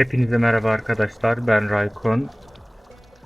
Hepinize merhaba arkadaşlar. Ben Raykon.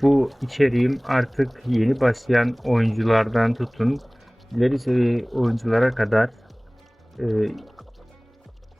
Bu içeriğim artık yeni başlayan oyunculardan tutun ileri seviye oyunculara kadar e,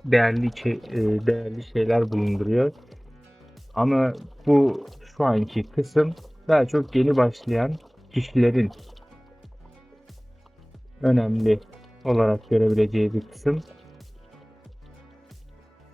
değerli e, değerli şeyler bulunduruyor. Ama bu şu anki kısım daha çok yeni başlayan kişilerin önemli olarak görebileceği bir kısım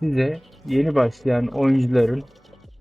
size yeni başlayan oyuncuların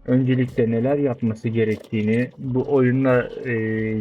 öncelikle neler yapması gerektiğini, bu oyunda e,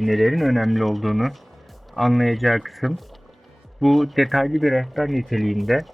nelerin önemli olduğunu anlayacağı kısım. Bu detaylı bir rehber niteliğinde.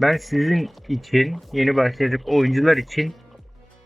Ben sizin için, yeni başlayacak oyuncular için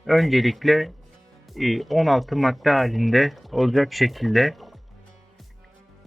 öncelikle e, 16 madde halinde olacak şekilde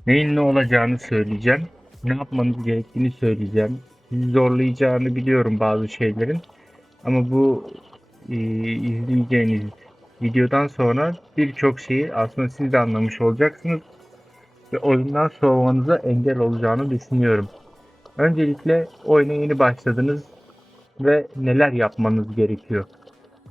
neyin ne olacağını söyleyeceğim. Ne yapmanız gerektiğini söyleyeceğim. Zorlayacağını biliyorum bazı şeylerin. Ama bu e, izleyeceğiniz videodan sonra birçok şeyi aslında siz de anlamış olacaksınız. Ve oyundan soğumanıza engel olacağını düşünüyorum. Öncelikle oyuna yeni başladınız ve neler yapmanız gerekiyor.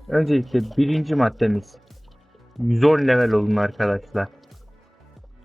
Öncelikle birinci maddemiz 110 level olun arkadaşlar.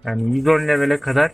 Yani 110 levele kadar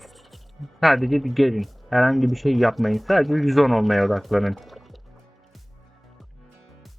sadece bir gelin. Herhangi bir şey yapmayın. Sadece 110 olmaya odaklanın.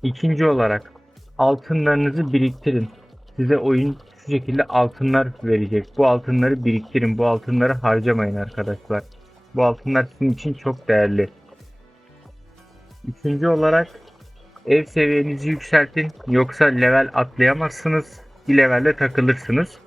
İkinci olarak altınlarınızı biriktirin. Size oyun şu şekilde altınlar verecek. Bu altınları biriktirin. Bu altınları harcamayın arkadaşlar. Bu altınlar sizin için çok değerli. Üçüncü olarak ev seviyenizi yükseltin. Yoksa level atlayamazsınız. Bir levelde takılırsınız.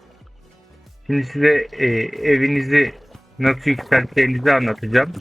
Şimdi size e, evinizi nasıl yükselteceğinizi anlatacağım.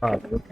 Pardon.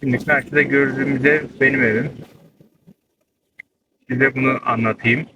Şimdi karşıda gördüğümüz ev benim evim. Size bunu anlatayım.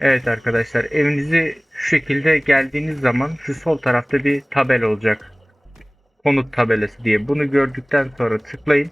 Evet arkadaşlar evinizi şu şekilde geldiğiniz zaman şu sol tarafta bir tabel olacak. Konut tabelası diye. Bunu gördükten sonra tıklayın.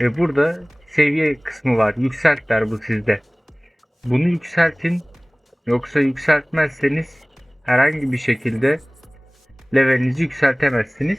Ve burada seviye kısmı var. Yükselt der bu sizde. Bunu yükseltin. Yoksa yükseltmezseniz herhangi bir şekilde levelinizi yükseltemezsiniz.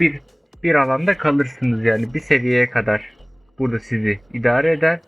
Bir bir alanda kalırsınız yani bir seviyeye kadar burada sizi idare eder.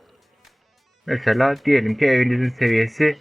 Mesela diyelim ki evinizin seviyesi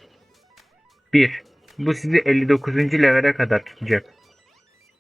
1. Bu sizi 59. levele kadar tutacak.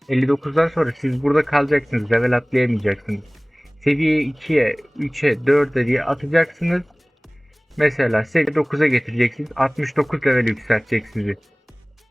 59'dan sonra siz burada kalacaksınız. Level atlayamayacaksınız. Seviye 2'ye, 3'e, 4'e diye atacaksınız. Mesela seviye 9'a getireceksiniz. 69 level yükseltecek sizi.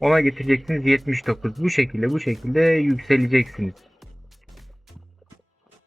Ona getireceksiniz 79. Bu şekilde bu şekilde yükseleceksiniz.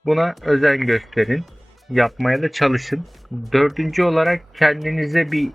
Buna özen gösterin. Yapmaya da çalışın. Dördüncü olarak kendinize bir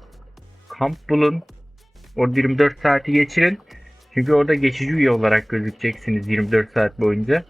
kamp bulun. Orada 24 saati geçirin. Çünkü orada geçici üye olarak gözükeceksiniz 24 saat boyunca.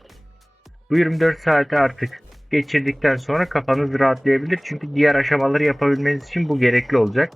Bu 24 saati artık geçirdikten sonra kafanız rahatlayabilir. Çünkü diğer aşamaları yapabilmeniz için bu gerekli olacak.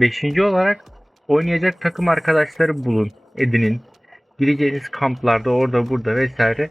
Beşinci olarak oynayacak takım arkadaşları bulun, edinin. Gireceğiniz kamplarda orada burada vesaire.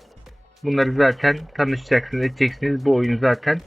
Bunları zaten tanışacaksınız, edeceksiniz. Bu oyun zaten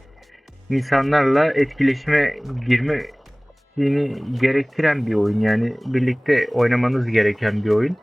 insanlarla etkileşime girmesini gerektiren bir oyun. Yani birlikte oynamanız gereken bir oyun.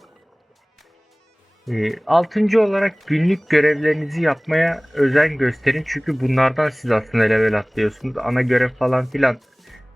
E, altıncı olarak günlük görevlerinizi yapmaya özen gösterin. Çünkü bunlardan siz aslında level atlıyorsunuz. Ana görev falan filan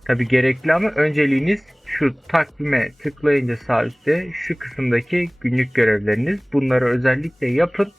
tabi gerekli ama önceliğiniz şu takvime tıklayınca sağ üstte şu kısımdaki günlük görevleriniz. Bunları özellikle yapın.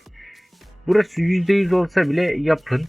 Burası %100 olsa bile yapın.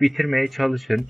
Bitirmeye çalışın.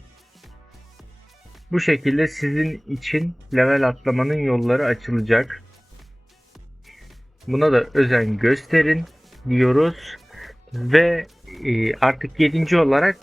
Bu şekilde sizin için level atlamanın yolları açılacak. Buna da özen gösterin diyoruz. Ve e, artık yedinci olarak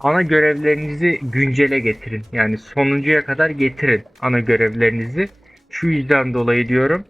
ana görevlerinizi güncele getirin. Yani sonuncuya kadar getirin ana görevlerinizi. Şu yüzden dolayı diyorum.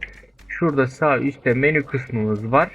Şurada sağ üstte menü kısmımız var.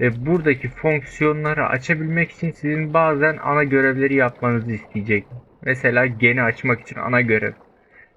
Ve buradaki fonksiyonları açabilmek için sizin bazen ana görevleri yapmanızı isteyecek. Mesela geni açmak için ana görev.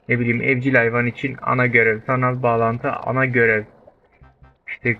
Ne bileyim evcil hayvan için ana görev. Sanal bağlantı ana görev. İşte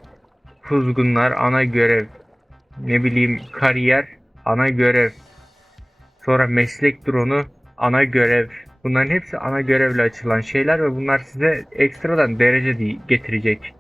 kuzgunlar ana görev. Ne bileyim kariyer ana görev. Sonra meslek drone'u ana görev. Bunların hepsi ana görevle açılan şeyler ve bunlar size ekstradan derece getirecek.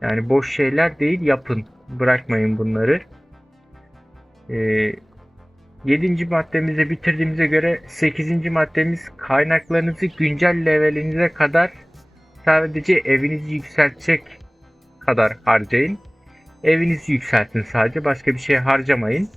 Yani boş şeyler değil yapın. Bırakmayın bunları. Ee, 7. maddemizi bitirdiğimize göre 8. maddemiz kaynaklarınızı güncel levelinize kadar sadece evinizi yükseltecek kadar harcayın. Evinizi yükseltin sadece başka bir şey harcamayın.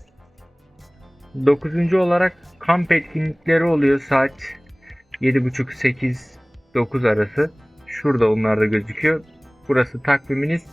9. olarak kamp etkinlikleri oluyor saat 7.30 8 9 arası. Şurada onlar da gözüküyor. Burası takviminiz.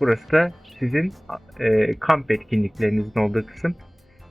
Burası da sizin e, kamp etkinliklerinizin olduğu kısım.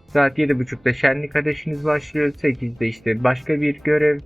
Saat 7.30'da şenlik ateşiniz başlıyor. 8'de işte başka bir görev.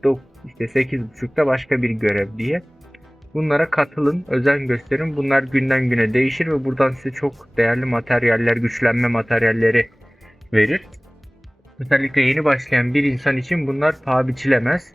işte 8.30'da başka bir görev diye. Bunlara katılın, özen gösterin. Bunlar günden güne değişir ve buradan size çok değerli materyaller, güçlenme materyalleri verir. Özellikle yeni başlayan bir insan için bunlar paha biçilemez.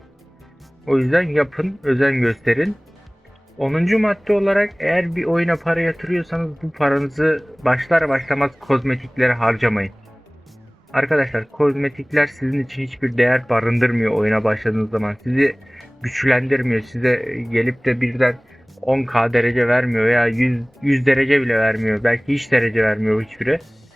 O yüzden yapın, özen gösterin. 10. madde olarak eğer bir oyuna para yatırıyorsanız bu paranızı başlar başlamaz kozmetiklere harcamayın. Arkadaşlar kozmetikler sizin için hiçbir değer barındırmıyor oyuna başladığınız zaman. Sizi güçlendirmiyor. Size gelip de birden 10k derece vermiyor veya 100, 100 derece bile vermiyor. Belki hiç derece vermiyor hiçbiri.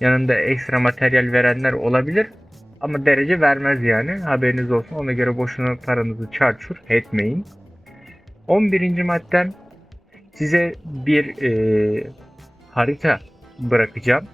Yanında ekstra materyal verenler olabilir. Ama derece vermez yani. Haberiniz olsun. Ona göre boşuna paranızı çarçur etmeyin. 11. maddem size bir e, harita bırakacağım.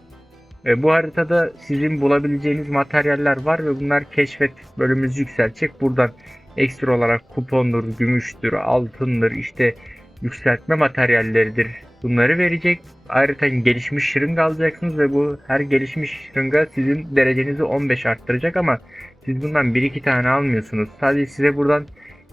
E, bu haritada sizin bulabileceğiniz materyaller var ve bunlar keşfet bölümümüzü yükseltecek. Buradan ekstra olarak kupondur, gümüştür, altındır, işte yükseltme materyalleridir. Bunları verecek. Ayrıca gelişmiş şırınga alacaksınız ve bu her gelişmiş şırınga sizin derecenizi 15 arttıracak ama siz bundan 1-2 tane almıyorsunuz. Sadece size buradan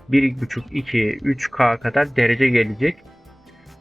1.5, 2, 3K kadar derece gelecek.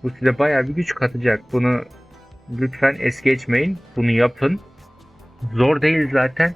Bu size bayağı bir güç katacak. Bunu lütfen es geçmeyin. Bunu yapın. Zor değil zaten.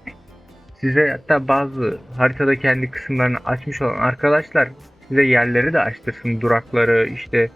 Size hatta bazı haritada kendi kısımlarını açmış olan arkadaşlar size yerleri de açtırsın. Durakları işte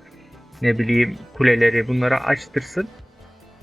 ne bileyim kuleleri bunları açtırsın.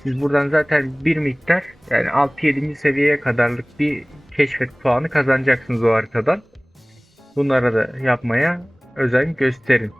Siz buradan zaten bir miktar yani 6-7. seviyeye kadarlık bir keşfet puanı kazanacaksınız o haritadan. Bunlara da yapmaya özen gösterin.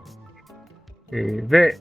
Ee, ve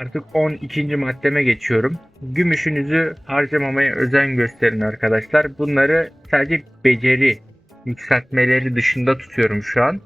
artık 12. maddeme geçiyorum. Gümüşünüzü harcamamaya özen gösterin arkadaşlar. Bunları sadece beceri yükseltmeleri dışında tutuyorum şu an.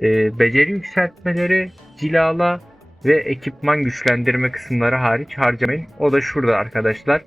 Ee, beceri yükseltmeleri, cilala ve ekipman güçlendirme kısımları hariç harcamayın. O da şurada arkadaşlar.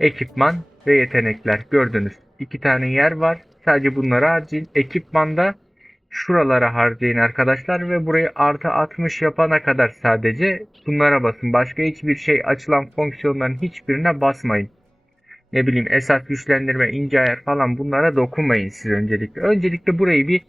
Ekipman ve yetenekler gördünüz. İki tane yer var. Sadece bunları harcayın. Ekipmanda şuralara harcayın arkadaşlar ve burayı artı 60 yapana kadar sadece bunlara basın. Başka hiçbir şey açılan fonksiyonların hiçbirine basmayın. Ne bileyim esas güçlendirme, ince ayar falan bunlara dokunmayın siz öncelikle. Öncelikle burayı bir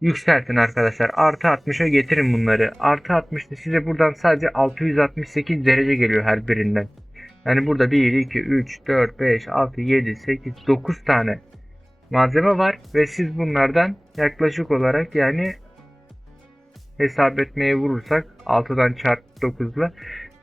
yükseltin arkadaşlar. Artı 60'a getirin bunları. Artı 60'da size buradan sadece 668 derece geliyor her birinden. Yani burada 1, 2, 3, 4, 5, 6, 7, 8, 9 tane malzeme var ve siz bunlardan yaklaşık olarak yani hesap etmeye vurursak 6'dan çarp 9 ile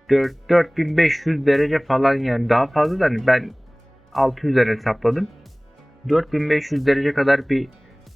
4, 4500 derece falan yani daha fazla da hani ben 600'den hesapladım. 4500 derece kadar bir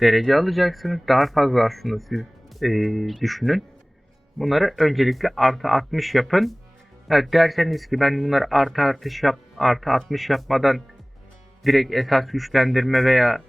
derece alacaksınız. Daha fazla aslında siz e, düşünün. Bunları öncelikle artı 60 yapın. Evet, derseniz ki ben bunları artı artış yap artı 60 yapmadan direkt esas güçlendirme veya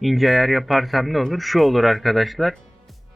ince ayar yaparsam ne olur? Şu olur arkadaşlar.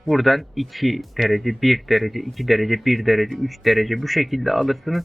Buradan 2 derece, 1 derece, 2 derece, 1 derece, 3 derece bu şekilde alırsınız.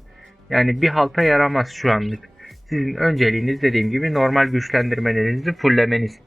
Yani bir halta yaramaz şu anlık. Sizin önceliğiniz dediğim gibi normal güçlendirmelerinizi fullemeniz.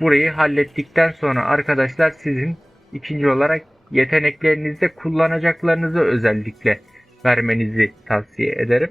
Burayı hallettikten sonra arkadaşlar sizin ikinci olarak yeteneklerinizde kullanacaklarınızı özellikle vermenizi tavsiye ederim.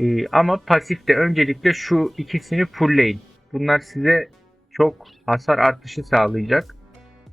Ee, ama pasifte öncelikle şu ikisini fullleyin. Bunlar size çok hasar artışı sağlayacak.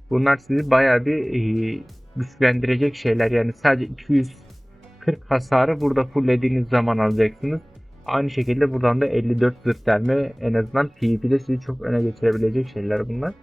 Bunlar sizi bayağı bir e, güçlendirecek şeyler. Yani sadece 240 hasarı burada fulllediğiniz zaman alacaksınız. Aynı şekilde buradan da 54 zırh delme en azından PvP'de sizi çok öne geçirebilecek şeyler bunlar.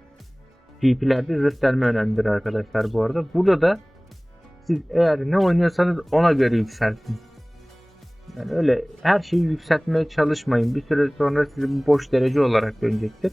PvP'lerde zırh delme önemlidir arkadaşlar bu arada. Burada da siz eğer ne oynuyorsanız ona göre yükseltin. Yani öyle her şeyi yükseltmeye çalışmayın. Bir süre sonra sizi bu boş derece olarak dönecektir.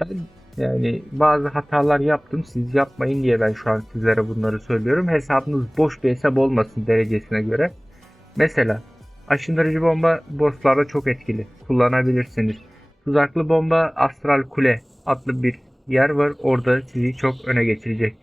Ben yani bazı hatalar yaptım. Siz yapmayın diye ben şu an sizlere bunları söylüyorum. Hesabınız boş bir hesap olmasın derecesine göre. Mesela Aşındırıcı bomba bosslarda çok etkili. Kullanabilirsiniz. Tuzaklı bomba Astral Kule adlı bir yer var. Orada sizi çok öne geçirecek.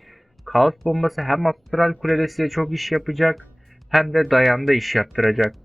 Kaos bombası hem Astral Kule'de size çok iş yapacak hem de dayanda iş yaptıracak.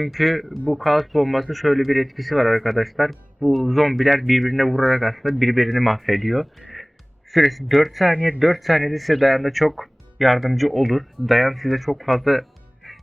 Çünkü bu kaos bombası şöyle bir etkisi var arkadaşlar. Bu zombiler birbirine vurarak aslında birbirini mahvediyor. Süresi 4 saniye. 4 saniyede size dayanda çok yardımcı olur. Dayan size çok fazla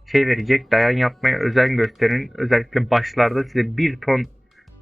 şey verecek. Dayan yapmaya özen gösterin. Özellikle başlarda size bir ton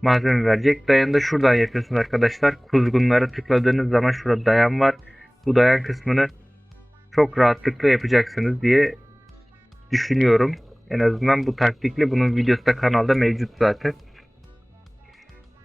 malzeme verecek. Dayanı da şuradan yapıyorsunuz arkadaşlar. Kuzgunlara tıkladığınız zaman şurada dayan var. Bu dayan kısmını çok rahatlıkla yapacaksınız diye düşünüyorum. En azından bu taktikle bunun videosu da kanalda mevcut zaten.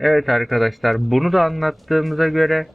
Evet arkadaşlar bunu da anlattığımıza göre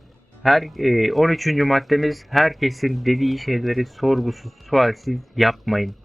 her e, 13. maddemiz herkesin dediği şeyleri sorgusuz sualsiz yapmayın.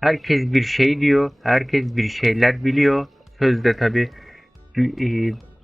Herkes bir şey diyor, herkes bir şeyler biliyor. Sözde tabi.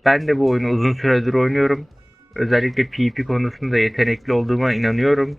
Ben de bu oyunu uzun süredir oynuyorum. Özellikle PvP konusunda yetenekli olduğuma inanıyorum.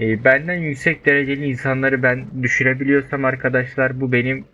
E, benden yüksek dereceli insanları ben düşürebiliyorsam arkadaşlar bu benim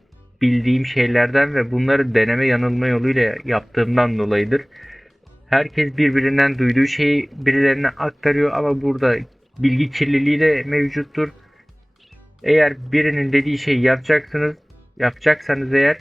bildiğim şeylerden ve bunları deneme yanılma yoluyla yaptığımdan dolayıdır. Herkes birbirinden duyduğu şeyi birilerine aktarıyor ama burada bilgi kirliliği de mevcuttur. Eğer birinin dediği şeyi yapacaksınız, yapacaksanız eğer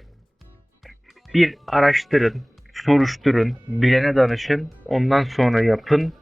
bir araştırın, soruşturun, bilene danışın, ondan sonra yapın.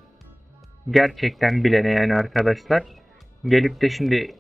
Gerçekten bilene yani arkadaşlar. Gelip de şimdi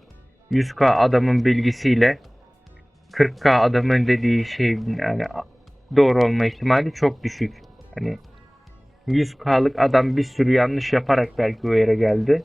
100k adamın bilgisiyle 40k adamın dediği şey yani doğru olma ihtimali çok düşük. Hani 100k'lık adam bir sürü yanlış yaparak belki o yere geldi.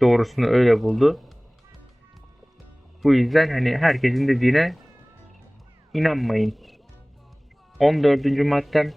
Doğrusunu öyle buldu. Bu yüzden hani herkesin dediğine inanmayın. 14. maddem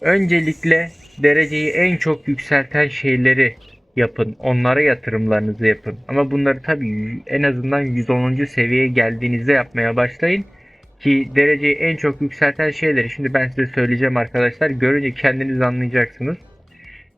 Öncelikle dereceyi en çok yükselten şeyleri yapın. Onlara yatırımlarınızı yapın. Ama bunları tabii en azından 110. seviyeye geldiğinizde yapmaya başlayın. Ki dereceyi en çok yükselten şeyleri şimdi ben size söyleyeceğim arkadaşlar. Görünce kendiniz anlayacaksınız.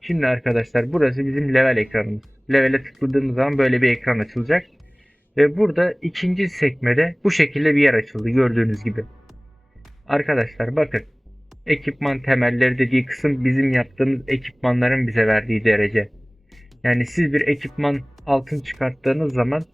Şimdi arkadaşlar burası bizim level ekranımız. Level'e tıkladığımız zaman böyle bir ekran açılacak. Ve burada ikinci sekmede bu şekilde bir yer açıldı gördüğünüz gibi. Arkadaşlar bakın. Ekipman temelleri dediği kısım bizim yaptığımız ekipmanların bize verdiği derece. Yani siz bir ekipman altın çıkarttığınız zaman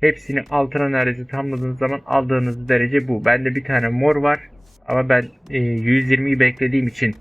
hepsini altına neredeyse tamamladığınız zaman aldığınız derece bu. Bende bir tane mor var ama ben e, 120'yi beklediğim için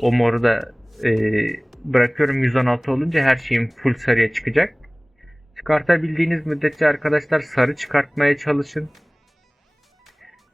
o moru da e, bırakıyorum 116 olunca her şeyim full sarıya çıkacak. Çıkartabildiğiniz müddetçe arkadaşlar sarı çıkartmaya çalışın.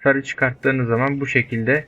Sarı çıkarttığınız zaman bu şekilde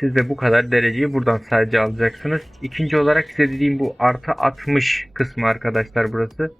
siz de bu kadar dereceyi buradan sadece alacaksınız. İkinci olarak size dediğim bu artı 60 kısmı arkadaşlar burası.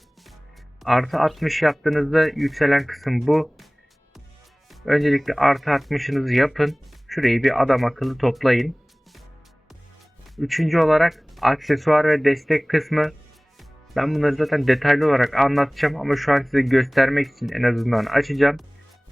Artı 60 yaptığınızda yükselen kısım bu. Öncelikle artı 60'ınızı yapın. Şurayı bir adam akıllı toplayın. Üçüncü olarak aksesuar ve destek kısmı. Ben bunları zaten detaylı olarak anlatacağım ama şu an size göstermek için en azından açacağım.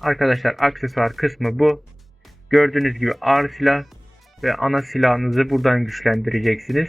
Arkadaşlar aksesuar kısmı bu. Gördüğünüz gibi ağır silah ve ana silahınızı buradan güçlendireceksiniz.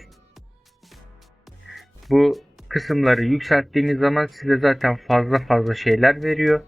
Bu kısımları yükselttiğiniz zaman size zaten fazla fazla şeyler veriyor.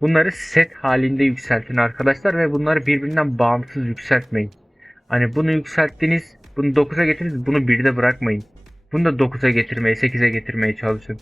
Bunları set halinde yükseltin arkadaşlar ve bunları birbirinden bağımsız yükseltmeyin. Hani bunu yükselttiniz, bunu 9'a getirdiniz, bunu 1'de bırakmayın. Bunu da 9'a getirmeye, 8'e getirmeye çalışın.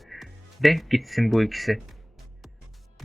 Denk gitsin bu ikisi.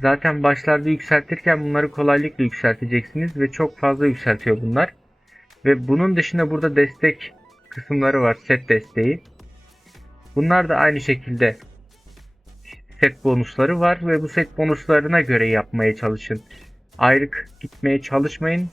Zaten başlarda yükseltirken bunları kolaylıkla yükselteceksiniz ve çok fazla yükseltiyor bunlar. Ve bunun dışında burada destek kısımları var. Set desteği. Bunlar da aynı şekilde set bonusları var ve bu set bonuslarına göre yapmaya çalışın. Ayrık gitmeye çalışmayın.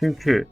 Çünkü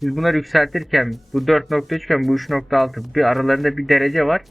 siz bunları yükseltirken bu 4.3 iken bu 3.6 bir aralarında bir derece var.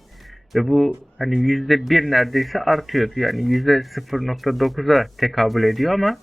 Ve bu hani %1 neredeyse artıyor. Yani %0.9'a tekabül ediyor ama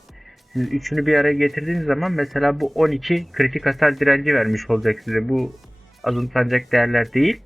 siz üçünü bir araya getirdiğiniz zaman mesela bu 12 kritik hasar direnci vermiş olacak size. Bu azımsanacak değerler değil.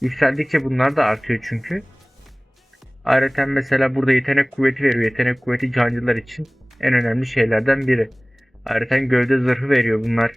Yükseldikçe bunlar da artıyor çünkü. Ayrıca mesela burada yetenek kuvveti veriyor. Yetenek kuvveti cancılar için en önemli şeylerden biri. Ayrıca gövde zırhı veriyor bunlar.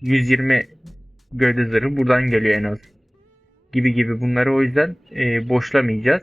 120 gövde zırhı buradan geliyor en az. Gibi gibi bunları o yüzden e, boşlamayacağız.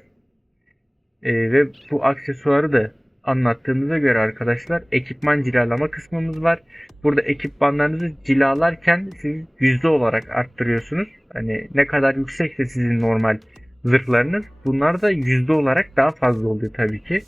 Ee, ve bu aksesuarı da anlattığımıza göre arkadaşlar ekipman cilalama kısmımız var. Burada ekipmanlarınızı cilalarken siz yüzde olarak arttırıyorsunuz. Hani ne kadar yüksekse sizin normal zırhlarınız bunlar da yüzde olarak daha fazla oluyor tabii ki.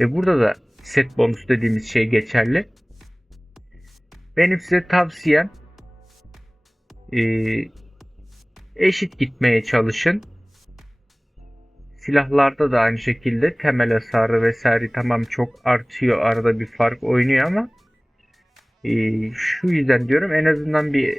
Ve burada da set bonus dediğimiz şey geçerli. Benim size tavsiyem eşit gitmeye çalışın. Silahlarda da aynı şekilde temel hasarı vesaire tamam çok artıyor arada bir fark oynuyor ama eee, şu yüzden diyorum en azından bir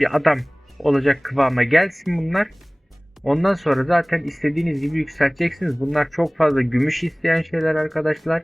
bir adam olacak kıvama gelsin bunlar. Ondan sonra zaten istediğiniz gibi yükselteceksiniz. Bunlar çok fazla gümüş isteyen şeyler arkadaşlar.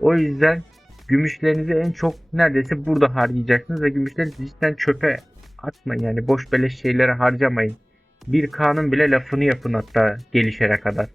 O yüzden gümüşlerinizi en çok neredeyse burada harcayacaksınız ve gümüşleri cidden çöpe atmayın. Yani boş beleş şeylere harcamayın. Bir K'nın bile lafını yapın hatta gelişene kadar.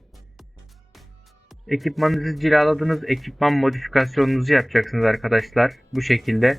Ekipmanınızı cilaladınız. Ekipman modifikasyonunuzu yapacaksınız arkadaşlar. Bu şekilde.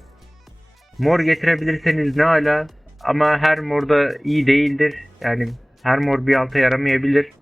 Mor getirebilirseniz ne ala ama her morda iyi değildir. Yani her mor bir alta yaramayabilir.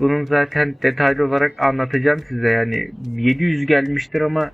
Bunun zaten detaylı olarak anlatacağım size. Yani 700 gelmiştir ama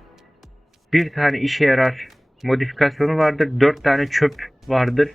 bir tane işe yarar modifikasyonu vardır. 4 tane çöp vardır.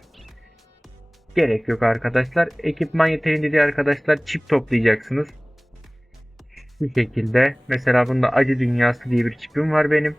Gerek yok arkadaşlar. Ekipman yeteneğinde de arkadaşlar çip toplayacaksınız. Bu şekilde. Mesela bunda acı dünyası diye bir çipim var benim.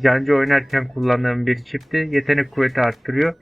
Cancı oynarken kullandığım bir çipti. Yetenek kuvveti arttırıyor.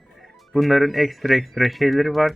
Bunların ekstra ekstra şeyleri var.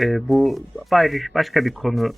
Ee, bu başka bir konu,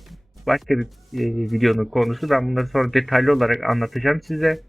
başka bir e, videonun konusu. Ben bunları sonra detaylı olarak anlatacağım size.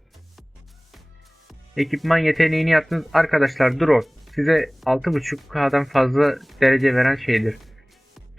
Ekipman yeteneğini yaptınız. Arkadaşlar drone size 6.5K'dan fazla derece veren şeydir.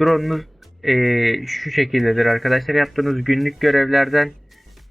Drone'unuz e, şu şekildedir arkadaşlar. Yaptığınız günlük görevlerden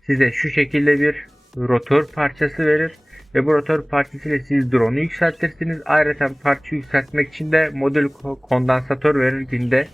size şu şekilde bir rotor parçası verir. Ve bu rotor parçasıyla siz drone'u yükseltirsiniz. Ayrıca parça yükseltmek için de modül ko- kondansatör verir günde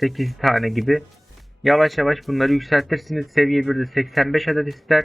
8 tane gibi. Yavaş yavaş bunları yükseltirsiniz. Seviye 1'de 85 adet ister.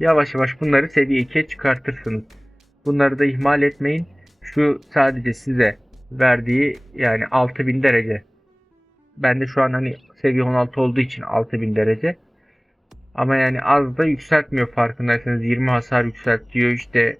Yavaş yavaş bunları seviye 2'ye çıkartırsınız. Bunları da ihmal etmeyin. Şu sadece size verdiği yani 6000 derece. Ben de şu an hani seviye 16 olduğu için 6000 derece. Ama yani az da yükseltmiyor farkındaysanız 20 hasar yükseltiyor işte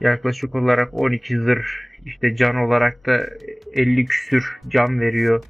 yaklaşık olarak 12 zırh işte can olarak da 50 küsür can veriyor.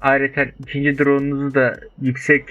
Ayrıca ikinci drone'unuzu da yüksek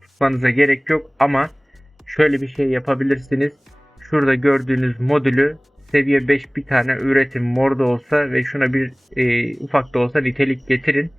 tutmanıza gerek yok ama şöyle bir şey yapabilirsiniz. Şurada gördüğünüz modülü seviye 5 bir tane üretin mor da olsa ve şuna bir e, ufak da olsa nitelik getirin.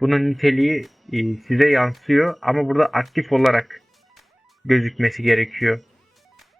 Bunun niteliği e, size yansıyor ama burada aktif olarak gözükmesi gerekiyor.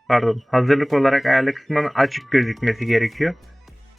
Pardon, hazırlık olarak ayarlı kısmının açık gözükmesi gerekiyor.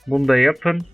Bunu da yapın.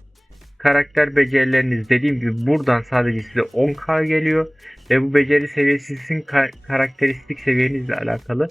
Karakter becerileriniz dediğim gibi buradan sadece size 10k geliyor ve bu beceri seviyesi sizin ka- karakteristik seviyenizle alakalı.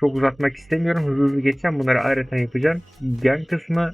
Çok uzatmak istemiyorum. Hızlı hızlı geçeceğim. Bunları ayrıca yapacağım. Gen kısmı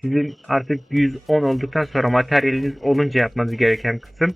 sizin artık 110 olduktan sonra materyaliniz olunca yapmanız gereken kısım.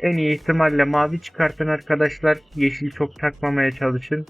En iyi ihtimalle mavi çıkartın arkadaşlar. Yeşil çok takmamaya çalışın.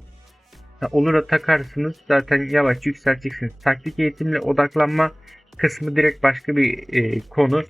Olur da takarsınız zaten yavaş yükselteceksiniz. Taktik eğitimle odaklanma kısmı direkt başka bir e, konu.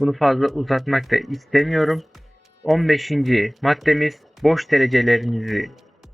Bunu fazla uzatmak da istemiyorum. 15. maddemiz boş derecelerinizi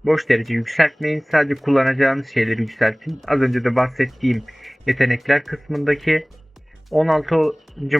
boş derece yükseltmeyin. Sadece kullanacağınız şeyleri yükseltin. Az önce de bahsettiğim yetenekler kısmındaki 16.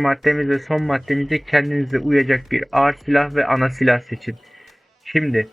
maddemiz ve son maddemizde kendinize uyacak bir ağır silah ve ana silah seçin. Şimdi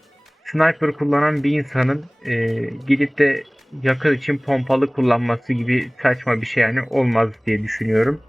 sniper kullanan bir insanın e, gidip de yakın için pompalı kullanması gibi saçma bir şey yani olmaz diye düşünüyorum.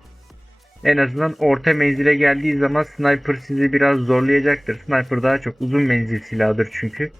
En azından orta menzile geldiği zaman sniper sizi biraz zorlayacaktır. Sniper daha çok uzun menzil silahıdır çünkü.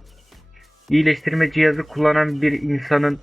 İyileştirme cihazı kullanan bir insanın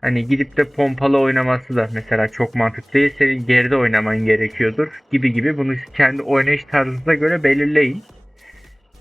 hani gidip de pompalı oynaması da mesela çok mantıklı değil. Senin geride oynaman gerekiyordur gibi gibi bunu kendi oynayış tarzınıza göre belirleyin.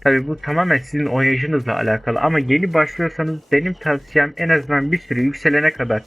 Tabi bu tamamen sizin oynayışınızla alakalı ama yeni başlıyorsanız benim tavsiyem en azından bir süre yükselene kadar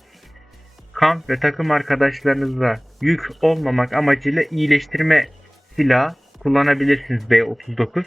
kamp ve takım arkadaşlarınızla yük olmamak amacıyla iyileştirme silah kullanabilirsiniz B39.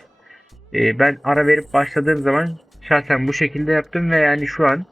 Ee, ben ara verip başladığım zaman şahsen bu şekilde yaptım ve yani şu an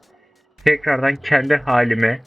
tekrardan kendi halime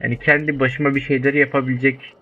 yani kendi başıma bir şeyleri yapabilecek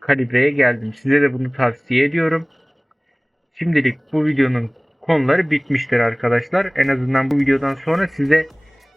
kalibreye geldim. Size de bunu tavsiye ediyorum. Şimdilik bu videonun konuları bitmiştir arkadaşlar. En azından bu videodan sonra size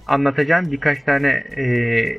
anlatacağım birkaç tane e,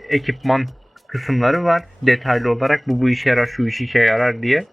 ekipman kısımları var. Detaylı olarak bu bu işe yarar, şu iş işe yarar diye.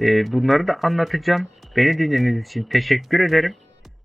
E, bunları da anlatacağım. Beni dinlediğiniz için teşekkür ederim.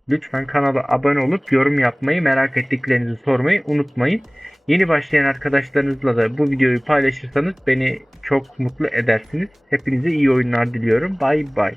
Lütfen kanala abone olup yorum yapmayı, merak ettiklerinizi sormayı unutmayın. Yeni başlayan arkadaşlarınızla da bu videoyu paylaşırsanız beni çok mutlu edersiniz. Hepinize iyi oyunlar diliyorum. Bay bay.